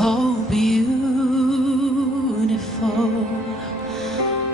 oh beautiful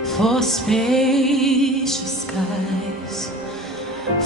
for spacious skies,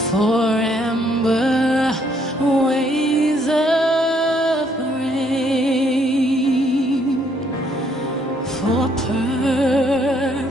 for amber waves of rain, for pearl.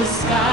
precious sky.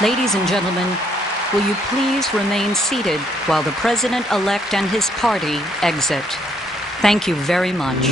Ladies and gentlemen, will you please remain seated while the president elect and his party exit? Thank you very much.